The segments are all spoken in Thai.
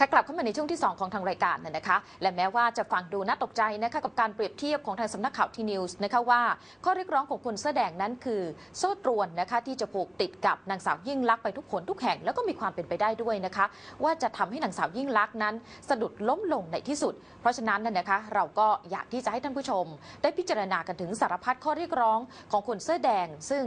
ค่ะกลับเข้ามาในช่วงที่ 2 ของทางรายการนะคะ และแม้ว่าจะฟังดูน่าตกใจนะคะกับการเปรียบเทียบของทางสำนักข่าวทีนิวส์นะคะว่า ข้อเรียกร้องของคนเสื้อแดงนั้นคือ โซ่ตรวนนะคะที่จะผูกติดกับนางสาวยิ่งลักษณ์ไปทุกคนทุกแห่งแล้วก็มีความเป็นไปได้ด้วยนะคะ ว่าจะทำให้นางสาวยิ่งลักษณ์นั้น สะดุดล้มลงในที่สุด เพราะฉะนั้นนะนะคะ เราก็อยากที่จะให้ท่านผู้ชม ได้พิจารณากันถึงสารพัดข้อเรียกร้องของคนเสื้อแดง ซึ่ง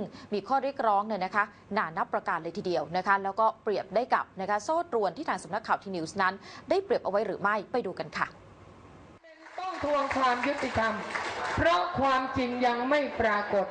มีข้อเรียกร้องเนี่ยนะคะนานับประการเลยทีเดียวนะคะแล้วก็เปรียบได้กับนะคะโซ่ตรวนที่ทางสำนักข่าวทีนิวส์นั้น ได้เปรียบเอาไว้หรือไม่ไปดูกันค่ะ ต้องทวงความยุติธรรม เพราะความจริงยังไม่ปรากฏ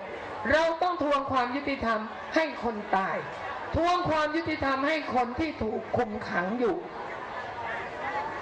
เราต้องทวงความยุติธรรมให้คนตาย ทวงความยุติธรรมให้คนที่ถูกคุมขังอยู่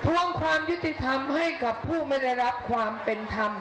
ทวงความยุติธรรมให้กับผู้ไม่ได้รับความเป็นธรรม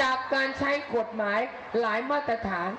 จากการใช้กฎหมายหลายมาตรฐาน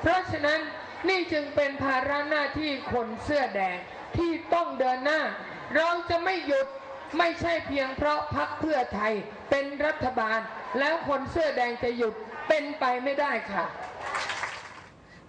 เพราะฉะนั้นนี่จึงเป็นภาระหน้าที่คนเสื้อแดงที่ต้องเดินหน้า เราจะไม่หยุดไม่ใช่เพียงเพราะพักเพื่อไทยเป็นรัฐบาล แล้วคนเสื้อแดงจะหยุดเป็นไปไม่ได้ค่ะ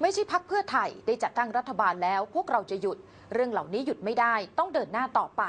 ไม่ใช่พักเพื่อไทยได้จัดตั้งรัฐบาลแล้ว พวกเราจะหยุด เรื่องเหล่านี้หยุดไม่ได้ ต้องเดินหน้าต่อไป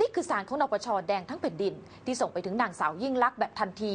นี่คือสารของนปชแดงทั้งแผ่นดิน ที่ส่งไปถึงนางสาวยิ่งลักษณ์แบบทันที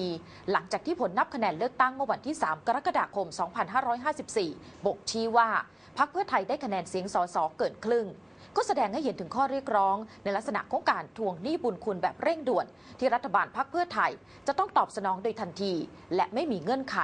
หลังจากที่ผลนับคะแนนเลือกตั้งเมื่อวันที่ 3 กรกฎาคม 2554บอกชี้ว่าพักเพื่อไทยได้คะแนนเสียงสสเกินครึ่ง ก็แสดงให้เห็นถึงข้อเรียกร้อง ในลักษณะของการทวงหนี้บุญคุณแบบเร่งด่วน ที่รัฐบาลพักเพื่อไทย จะต้องตอบสนองโดยทันที และไม่มีเงื่อนไข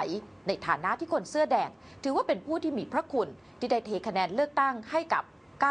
ในฐานะที่คนเสื้อแดง ถือว่าเป็นผู้ที่มีพระคุณ ที่ได้เทคะแนนเลือกตั้งให้กับ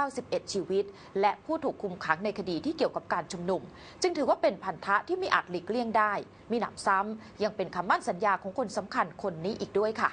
91 ชีวิต และผู้ถูกคุมขังในคดีที่เกี่ยวกับการชุมนุม จึงถือว่าเป็นพันธะที่ไม่อาจหลีกเลี่ยงได้ มีหนำซ้ำยังเป็นคำมั่นสัญญาของคนสำคัญคนนี้อีกด้วยค่ะ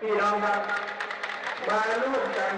พี่น้องครับ มาร่วมกัน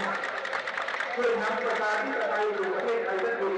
เพื่อนำประชาธิปไตยสู่ประเทศไทยสักที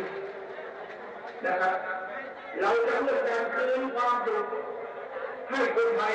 นะครับ เราจะร่วมกันคืนความสุขให้คนไทย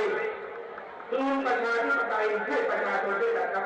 คืนประชาธิปไตยให้ประชาชนด้วยกันครับ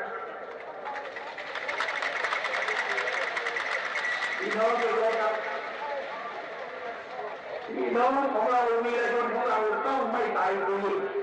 พี่น้องทุกคนครับพี่น้องของเรามีชนของเราต้องไม่ตายฟรี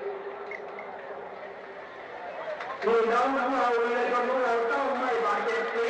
พี่น้องของเราเรือชนของเราต้องไม่บาดเจ็บฟรี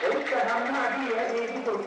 ผมจะทำหน้าที่ให้ดีที่สุด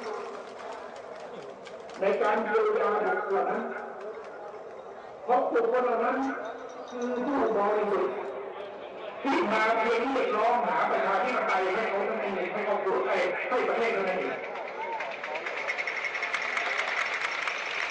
ในการเยียวยาบุคคลนั้นเพราะบุคคลเหล่านั้นคือผู้บริสุทธิ์ที่มาเพียงเรียกร้องหาประชาธิปไตยให้เขาทั้งเองให้ครอบครัวให้ให้ประเทศเท่านั้นเอง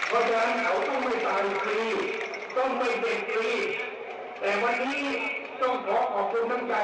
เพราะฉะนั้นเขาต้องไม่ตายฟรี ต้องไม่เด็กฟรีแต่วันนี้ต้องขอขอบคุณน้ำใจ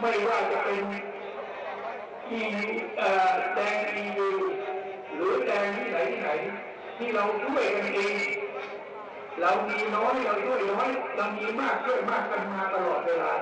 ไม่ว่าจะเป็นอีแดงอียูหรือแดงที่ไหนที่ไหน ที่เราช่วยกันเอง เรามีน้อยเราช่วยน้อยเรามีมากช่วยมากกันมาตลอดเวลา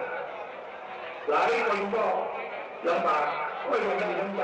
หลายคนก็ลำบากก็ยังมีน้ำใจ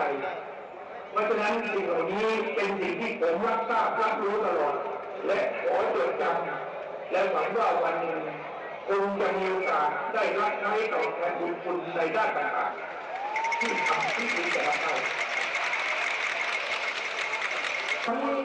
เพราะฉะนั้นสิ่งเหล่านี้เป็นสิ่งที่ผมรับทราบรับรู้ตลอด และขอจดจำ และหวังว่าวันหนึ่งคงจะมีโอกาสได้รับใช้ตอบแทนบุญคุณในด้านต่างๆที่ทำที่ดีแต่ละเท่าวันนี้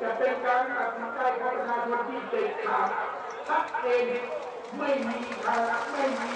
จะเป็นการตัดสินใจของประชาชนที่เด็ดขาดชัดเจนไม่มีภาระไม่มี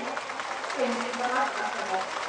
เป็นภาระต่างๆ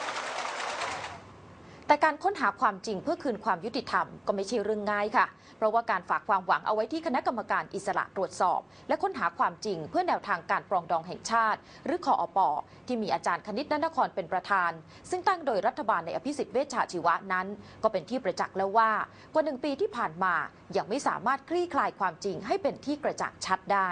แต่การค้นหาความจริงเพื่อคืนความยุติธรรมก็ไม่ใช่เรื่องง่ายค่ะ เพราะว่าการฝากความหวังเอาไว้ที่คณะกรรมการอิสระตรวจสอบ และค้นหาความจริงเพื่อแนวทางการปรองดองแห่งชาติ หรือคออปที่มีอาจารย์คณิตนันทครเป็นประธาน ซึ่งตั้งโดยรัฐบาลในอภิสิทธิ์เวชชาชีวะนั้น ก็เป็นที่ประจักษ์แล้วว่ากว่าหนึ่งปีที่ผ่านมายังไม่สามารถคลี่คลายความจริงให้เป็นที่กระจ่างชัดได้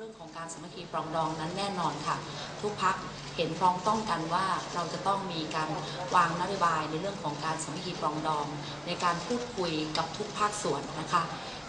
เรื่องของการสมัคคีปรองดองนั้นแน่นอนค่ะ ทุกพักเห็นพร้องต้องกันว่าเราจะต้องมีการวางนโยบายในเรื่องของการสมัคคีปรองดอง ในการพูดคุยกับทุกภาคส่วนนะคะ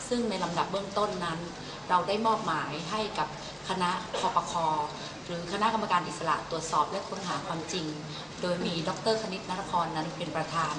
ซึ่งในลำดับเบื้องต้นนั้น เราได้มอบหมายให้กับคณะคอปค หรือคณะกรรมการอิสระตรวจสอบและค้นหาความจริง โดยมีดรคณิตนรครนั้นเป็นประธาน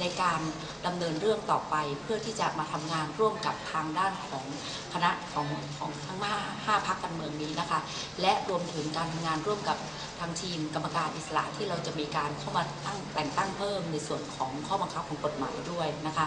ในการดำเนินเรื่องต่อไป เพื่อที่จะมาทำงานร่วมกับทางด้านของคณะของของทั้งห้าห้าพักการเมืองนี้นะคะ และรวมถึงการทำงานร่วมกับทางทีมกรรมการอิสระที่เราจะมีการเข้ามาตั้งแต่งตั้งเพิ่มในส่วนของข้อบังคับของกฎหมายด้วยนะคะ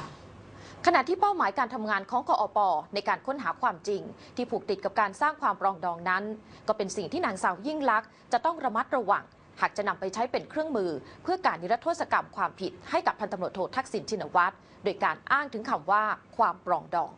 ขณะที่เป้าหมายการทำงานของกอปในการค้นหาความจริง ที่ผูกติดกับการสร้างความปรองดองนั้น ก็เป็นสิ่งที่นางสาวยิ่งลักษณ์จะต้องระมัดระวัง หากจะนำไปใช้เป็นเครื่องมือ เพื่อการนิรโทษกรรมความผิดให้กับพันตำรวจโททักษิณชินวัตรโดยการอ้างถึงคำว่าความปรองดอง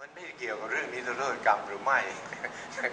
มันไม่เกี่ยวกับเรื่องนิรโทษกรรมหรือไม่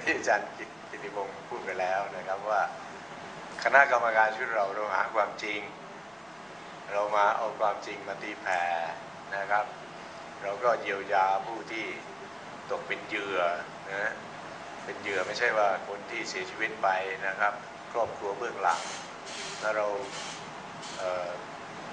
ที่อาจารย์กิติพงศ์พูดไปแล้วนะครับว่า คณะกรรมการชุดเราเราหาความจริง เรามาเอาความจริงมาตีแผ่ นะครับ เราก็เยียวยาผู้ที่ตกเป็นเหยื่อนะเป็นเหยื่อไม่ใช่ว่าคนที่เสียชีวิตไปนะครับ ครอบครัวเบื้องหลัง แล้วเราเ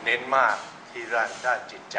เน้นมากที่ด้านด้านจิตใจ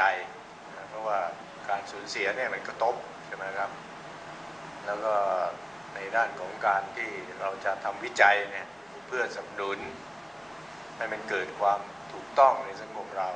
นะเพราะว่าการสูญเสียเนี่ยมันกระทบใช่ไหมครับ แล้วก็ในด้านของการที่เราจะทำวิจัยเนี่ยเพื่อสนับสนุนให้มันเกิดความถูกต้องในสังคมเรา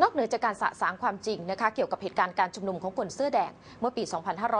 นอกเหนือจากการสะสางความจริงนะคะเกี่ยวกับเหตุการณ์การชุมนุมของคนเสื้อแดง เมื่อปี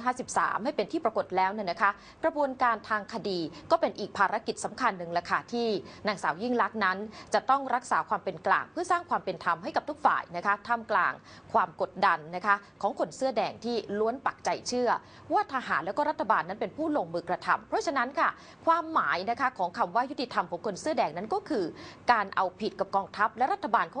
2553 ให้เป็นที่ปรากฏแล้วเนี่ยนะคะ กระบวนการทางคดีก็เป็นอีกภารกิจสำคัญหนึ่งละค่ะที่นางสาวยิ่งลักษณ์นั้น จะต้องรักษาความเป็นกลาง เพื่อสร้างความเป็นธรรมให้กับทุกฝ่ายนะคะท่ามกลางความกดดันนะคะของคนเสื้อแดงที่ล้วนปักใจเชื่อ ว่าทหารและก็รัฐบาลนั้นเป็นผู้ลงมือกระทำเพราะฉะนั้นค่ะ ความหมายนะคะของคำว่ายุติธรรมของคนเสื้อแดงนั้นก็คือ การเอาผิดกับกองทัพและรัฐบาลขอ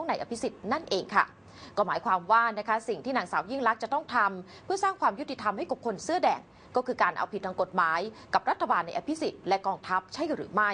งนายอภิสิทธิ์นั่นเองค่ะ ก็หมายความว่านะคะสิ่งที่นางสาวยิ่งลักษณ์จะต้องทำเพื่อสร้างความยุติธรรมให้กับคนเสื้อแดงก็คือการเอาผิดทางกฎหมาย กับรัฐบาลในอภิสิทธิ์และกองทัพใช่หรือไม่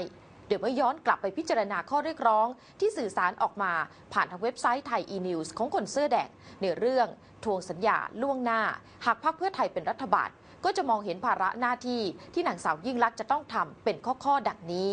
เดี๋ยวเมื่อย้อนกลับไปพิจารณาข้อเรียกร้อง ที่สื่อสารออกมาผ่านทางเว็บไซต์ไทย e-news ของคนเสื้อแดงในเรื่องทวงสัญญาล่วงหน้า หากพรรคเพื่อไทยเป็นรัฐบาล ก็จะมองเห็นภาระหน้าที่ที่นางสาวยิ่งลักษณ์จะต้องทำเป็นข้อๆดังนี้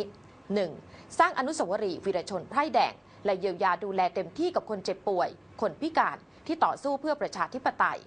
1. สร้างอนุสาวรีย์วีรชนไพร่แดง และเยียวยาดูแลเต็มที่กับคนเจ็บป่วย คนพิการที่ต่อสู้เพื่อประชาธิปไตย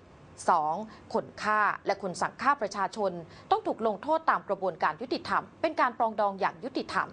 2. คนฆ่าและคนสั่งฆ่าประชาชน ต้องถูกลงโทษตามกระบวนการยุติธรรม เป็นการปรองดองอย่างยุติธรรม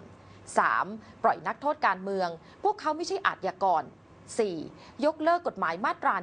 3. ปล่อยนักโทษการเมือง พวกเขาไม่ใช่อาชญากร 4. ยกเลิกกฎหมายมาตรา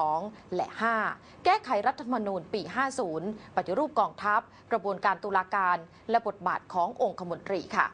112 และ 5. แก้ไขรัฐธรรมนูญปี 50 ปฏิรูปกองทัพ กระบวนการตุลาการ และบทบาทขององคมนตรีค่ะ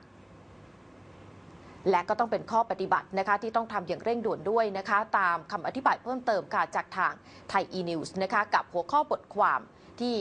และก็ต้องเป็นข้อปฏิบัตินะคะที่ต้องทำอย่างเร่งด่วนด้วยนะคะ ตามคำอธิบายเพิ่มเติมค่ะจากทางไทย e-news นะคะกับหัวข้อบทความที่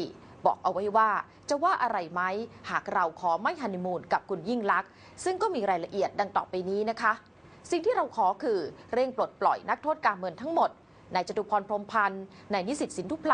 บอกเอาไว้ว่า จะว่าอะไรไหมหากเราขอไม่ฮันนีมูนกับคุณยิ่งลักษณ์ซึ่งก็มีรายละเอียดดังต่อไปนี้นะคะ สิ่งที่เราขอคือเร่งปลดปล่อยนักโทษการเมืองทั้งหมดนายจตุพรพรมพันธ์นายนิสิตสินทุพไพร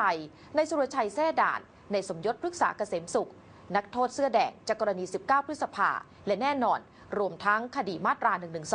นายสุรชัยแท่ด่านนายสมยศพฤกษาเกษมสุข นักโทษเสื้อแดงจากกรณี 19 พฤษภาและแน่นอน รวมทั้งคดีมาตรา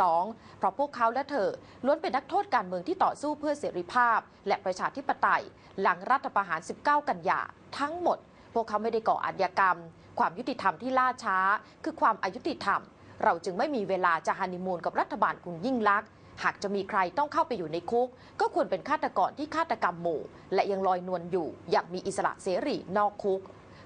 112 เพราะพวกเขาและเธอล้วนเป็นนักโทษการเมืองที่ต่อสู้เพื่อเสรีภาพ และประชาธิปไตย หลังรัฐประหาร 19 กันยาทั้งหมด พวกเขาไม่ได้ก่ออาชญากรรม ความยุติธรรมที่ล่าช้า คือความอายุติธรรม เราจึงไม่มีเวลาจะฮันนีมูนกับรัฐบาลคุณยิ่งลักษณ์หากจะมีใครต้องเข้าไปอยู่ในคุก ก็ควรเป็นฆาตกรที่ฆาตกรรมหมู่ และยังลอยนวลอยู่ อย่างมีอิสระเสรีนอกคุก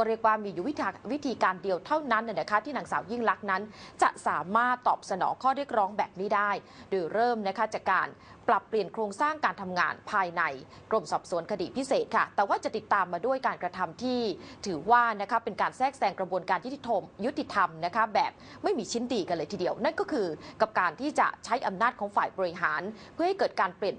ก็เรียกว่ามีอยู่วิธีธการเดียวเท่านั้นนะคะที่นางสาวยิ่งลักษณ์นั้น จะสามารถตอบสนองข้อเรียกร้องแบบนี้ได้ โดยเริ่มนะคะจากการปรับเปลี่ยนโครงสร้างการทำงานภายในกรมสอบสวนคดีพิเศษค่ะ แต่ว่าจะติดตามมาด้วยการกระทำที่ถือว่านะคะเป็นการแทรกแซงกระบวนการยุติธรรมยุติธรรมนะคะแบบไม่มีชิ้นดีกันเลยทีเดียว นั่นก็คือกับการที่จะใช้อำนาจของฝ่ายบริหาร เพื่อให้เกิดการเปลี่ยน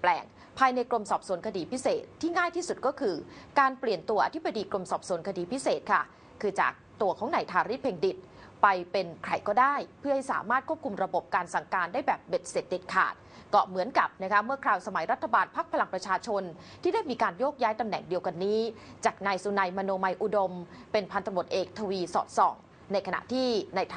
แปลง ภายในกรมสอบสวนคดีพิเศษที่ง่ายที่สุดก็คือ การเปลี่ยนตัวอธิบดีกรมสอบสวนคดีพิเศษค่ะ คือจากตัวของนายทาริศเพ่งดิตไปเป็นใครก็ได้ เพื่อให้สามารถควบคุมระบบการสั่งการได้แบบเบ็ดเสร็จเด็ดขาดก็เหมือนกับนะคะเมื่อคราวสมัยรัฐบาลพักพลังประชาชน ที่ได้มีการโยกย้ายตำแหน่งเดียวกันนี้ จากนายสุนัยมโนมัยอุดม เป็นพันตำรวจเอกทวีสอดส่อง ในขณะที่นายท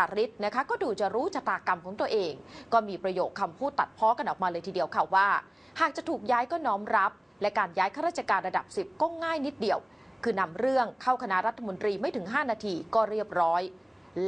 าริศนะคะก็ดูจะรู้ชะตากรรมของตัวเอง ก็มีประโยคคำพูดตัดพ้อกันออกมาเลยทีเดียวค่ะว่า หากจะถูกย้ายก็น้อมรับ และการย้ายข้าราชการระดับ 10 ก็ง่ายนิดเดียว คือนำเรื่องเข้าคณะรัฐมนตรีไม่ถึง 5 นาทีก็เรียบร้อย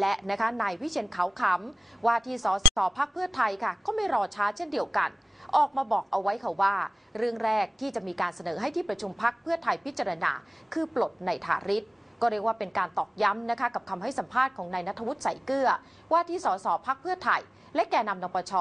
และนะคะนายวิเชียนเขาขำว่าที่สสพักเพื่อไทยค่ะ ก็ไม่รอช้าเช่นเดียวกัน ออกมาบอกเอาไว้ค่ะว่า เรื่องแรกที่จะมีการเสนอให้ที่ประชุมพักเพื่อไทยพิจารณา คือปลดในายทาริศ ก็เรียกว่าเป็นการตอกย้ำนะคะกับคำให้สัมภาษณ์ของนายนัทวุฒิใส่เกลือ ว่าที่สสพักเพื่อไทย และแกนนำนปช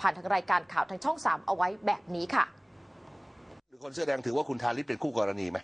ผ่านทางรายการข่าวทางช่อง 3 เอาไว้แบบนี้ค่ะหรือคนเสื้อแดงถือว่าคุณทาริศเป็นคู่กรณีไหม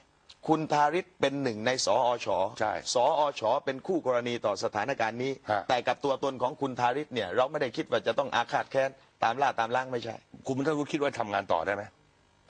คุณทาริศเป็นหนึ่งในสอชใช่สอชเป็นคู่กรณีต่อสถานการณ์นี้ฮะแต่กับตัวตนของคุณทาริศเนี่ยเราไม่ได้คิดว่าจะต้องอาฆาตแค้นตามล่าตามล้างไม่ใช่ คุณท่านก็คิดว่าทำงานต่อได้ไหม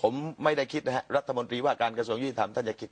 ผมไม่ได้คิดนะฮะรัฐมนตรีว่าการกระทรวงยุติธรรมท่านจะคิด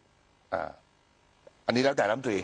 อ่า อันนี้แล้วแต่รัฐมนตรี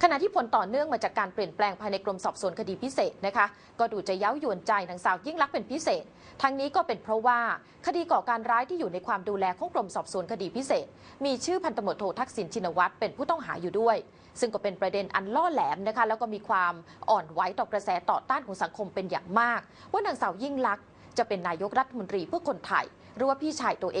ขณะที่ผลต่อเนื่องมาจากการเปลี่ยนแปลงภายในกรมสอบสวนคดีพิเศษนะคะ ก็ดูจะเย้ายวนใจนางสาวยิ่งลักษณ์เป็นพิเศษ ทั้งนี้ก็เป็นเพราะว่าคดีก่อการร้ายที่อยู่ในความดูแลของกรมสอบสวนคดีพิเศษ มีชื่อพันตำรวจโททักษิณชินวัตรเป็นผู้ต้องหาอยู่ด้วย ซึ่งก็เป็นประเด็นอันล่อแหลมนะคะ แล้วก็มีความอ่อนไหวต่อกระแสต่อต้านของสังคมเป็นอย่างมาก ว่านางสาวยิ่งลักษณ์จะเป็นนายกรัฐมนตรีเพื่อคนไทยหรือว่าพี่ชายตัวเอ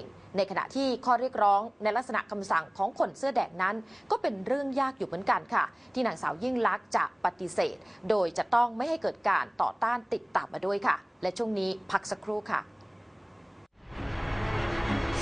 ง ในขณะที่ข้อเรียกร้องในลักษณะคำสั่งของคนเสื้อแดงนั้น ก็เป็นเรื่องยากอยู่เหมือนกันค่ะ ที่นางสาวยิ่งลักษณ์จะปฏิเสธ โดยจะต้องไม่ให้เกิดการต่อต้านติดตามมาด้วยค่ะ และช่วงนี้พักสักครู่ค่ะ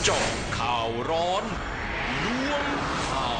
จอข่าวร้อนล้วงข่าว